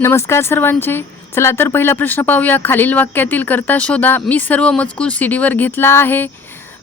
नमस्कार सर्वांचे. चला तर पहिला प्रश्न पाहूया. खालील वाक्यातील करता शोधा. मी सर्व मजकूर सी डीवर घेतला आहे.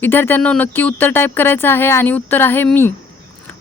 विद्यार्थ्यांना नक्की उत्तर टाईप करायचं आहे आणि उत्तर आहे मी.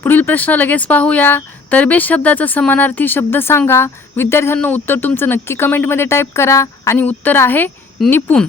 पुढील प्रश्न लगेच पाहूया. तरबेज शब्दाचा समानार्थी शब्द सांगा. विद्यार्थ्यांना उत्तर तुमचं नक्की कमेंटमध्ये टाईप करा आणि उत्तर आहे निपुण.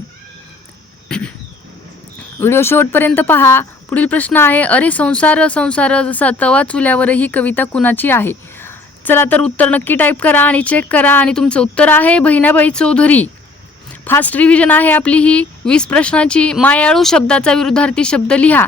व्हिडिओ शेवटपर्यंत पहा. पुढील प्रश्न आहे अरे संसार संसार जसा तवा चुल्यावर ही कविता कुणाची आहे? चला तर उत्तर नक्की टाईप करा आणि चेक करा आणि तुमचं उत्तर आहे बहिणाबाई चौधरी. फास्ट रिव्हिजन आहे आपली ही. वीस प्रश्नाची मायाळू शब्दाचा विरुद्धार्थी शब्द लिहा.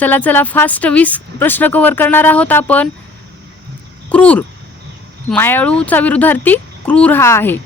चला चला फास्ट वीस प्रश्न कव्हर करणार आहोत आपण. क्रूर. मायाळूचा विरुद्धार्थी क्रूर हा आहे.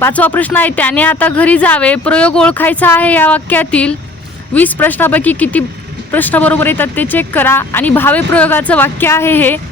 पाचवा प्रश्न आहे त्याने आता घरी जावे प्रयोग ओळखायचा आहे या वाक्यातील. वीस प्रश्नापैकी किती प्रश्न बरोबर येतात ते चेक करा. आणि भावे प्रयोगाचं वाक्य आहे हे.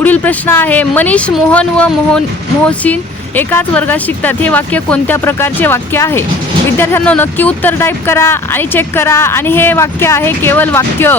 पुढील प्रश्न आहे मनीष मोहन व मोहन मोहसिन एकाच वर्गात शिकतात. हे वाक्य कोणत्या प्रकारचे वाक्य आहे? विद्यार्थ्यांना नक्की उत्तर टाईप करा आणि चेक करा. आणि हे वाक्य आहे केवळ वाक्य.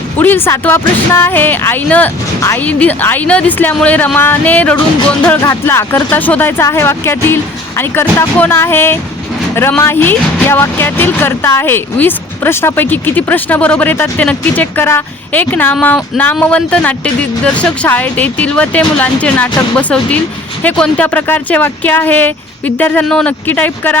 पुढील सातवा प्रश्न आहे आईनं आई दि आईनं दिसल्यामुळे रमाने रडून गोंधळ घातला. करता शोधायचा आहे वाक्यातील. आणि करता कोण आहे? रमा ही या वाक्यातील करता आहे. वीस प्रश्नापैकी किती प्रश्न बरोबर येतात ते नक्की चेक करा. एक नामा नामवंत नाट्य दिग्दर्शक शाळेत येतील व ते मुलांचे नाटक बसवतील. हे कोणत्या प्रकारचे वाक्य आहे? विद्यार्थ्यांनो नक्की टाईप करा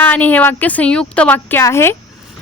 आणि हे वाक्य संयुक्त वाक्य आहे.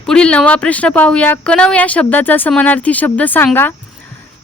पुढील नवा प्रश्न पाहूया. कणव या शब्दाचा समानार्थी शब्द सांगा.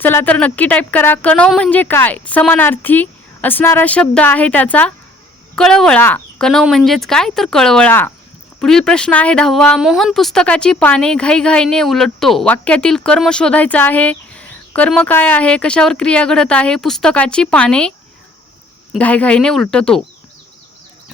चला तर नक्की टाईप करा. कणव म्हणजे काय? समानार्थी असणारा शब्द आहे त्याचा कळवळा. कणव म्हणजेच काय? तर कळवळा. पुढील प्रश्न आहे दहावा. मोहन पुस्तकाची पाने घाईघाईने उलटतो. वाक्यातील कर्म शोधायचं आहे. कर्म काय आहे? कशावर क्रिया घडत आहे? पुस्तकाची पाने घाईघाईने उलटतो.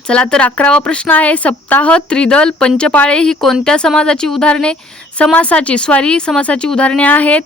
चला तर अकरावा प्रश्न आहे. सप्ताह त्रिदल पंचपाळे ही कोणत्या समाजाची उदाहरणे? समासाची स्वारी समासाची उदाहरणे आहेत.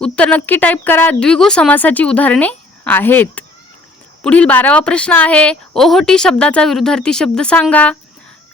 उत्तर नक्की टाईप करा. द्विगु समासाची उदाहरणे आहेत. पुढील बारावा प्रश्न आहे. ओहोटी शब्दाचा विरुद्धार्थी शब्द सांगा.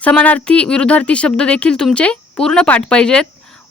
समानार्थी विरुद्धार्थी शब्द देखील तुमचे पूर्ण पाठ पाहिजेत.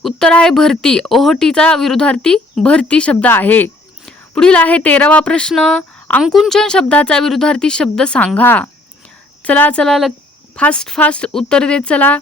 उत्तर आहे भरती. ओहोटीचा विरुद्धार्थी भरती शब्द आहे. पुढील आहे तेरावा प्रश्न. अंकुंचन शब्दाचा विरुद्धार्थी शब्द सांगा. चला चला लग फास्ट फास्ट उत्तर देत चला.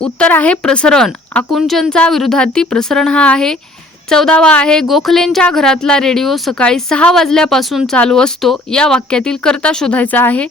उत्तर आहे प्रसरण. आकुंचनचा विरुद्धार्थी प्रसरण हा आहे. चौदावा आहे गोखलेंच्या घरातला रेडिओ सकाळी सहा वाजल्यापासून चालू असतो. या वाक्यातील कर्ता शोधायचा आहे.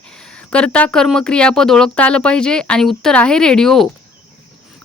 कर्ता कर्म क्रियापद ओळखता आलं पाहिजे आणि उत्तर आहे रेडिओ.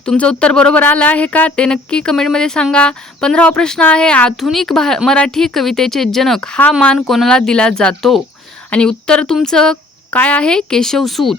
तुमचं उत्तर बरोबर आलं आहे का? ते नक्की कमेंटमध्ये सांगा. पंधरावा प्रश्न आहे आधुनिक भा मराठी कवितेचे जनक हा मान कोणाला दिला जातो? आणि उत्तर तुमचं काय आहे? केशवसूत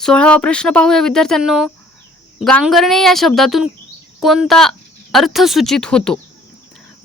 सोळावा प्रश्न पाहूया विद्यार्थ्यांनो. गांगरणे या शब्दातून कोणता अर्थ सूचित होतो?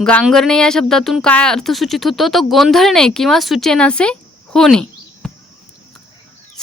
गांगरणे या शब्दातून काय अर्थ सूचित होतो? तर गोंधळणे किंवा सुचेनासे होणे.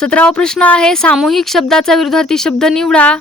सतरावा प्रश्न आहे सामूहिक शब्दाचा विरुद्धार्थी शब्द निवडा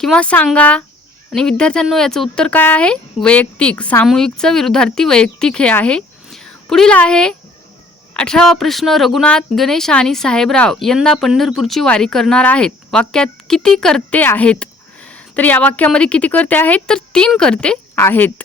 किंवा सांगा. आणि विद्यार्थ्यांनो याचं उत्तर काय आहे? वैयक्तिक. सामूहिकचं विरुद्धार्थी वैयक्तिक हे आहे. पुढील आहे अठरावा प्रश्न रघुनाथ गणेश आणि साहेबराव यंदा पंढरपूरची वारी करणार आहेत. वाक्यात किती करते आहेत? तर या वाक्यामध्ये किती करते आहेत? तर तीन करते आहेत.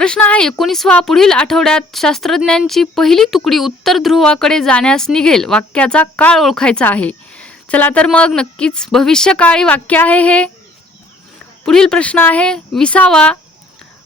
प्रश्न आहे एकोणीसवा पुढील आठवड्यात शास्त्रज्ञांची पहिली तुकडी उत्तर ध्रुवाकडे जाण्यास निघेल वाक्याचा काळ ओळखायचा आहे. चला तर मग नक्कीच भविष्यकाळी वाक्य आहे हे. पुढील प्रश्न आहे विसावा.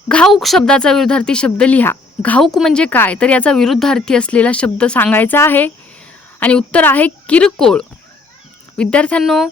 घाऊक शब्दाचा विरुद्धार्थी शब्द लिहा. घाऊक म्हणजे काय? तर याचा विरुद्धार्थी असलेला शब्द सांगायचा आहे. आणि उत्तर आहे किरकोळ. विद्यार्थ्यांनो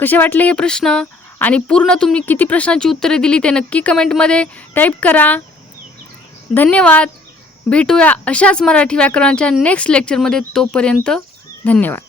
कसे वाटले हे प्रश्न? आणि पूर्ण तुम्ही किती प्रश्नांची उत्तरे दिली ते नक्की कमेंटमध्ये टाईप करा. धन्यवाद. भेटूया अशाच मराठी व्याकरणाच्या नेक्स्ट लेक्चरमध्ये तोपर्यंत धन्यवाद.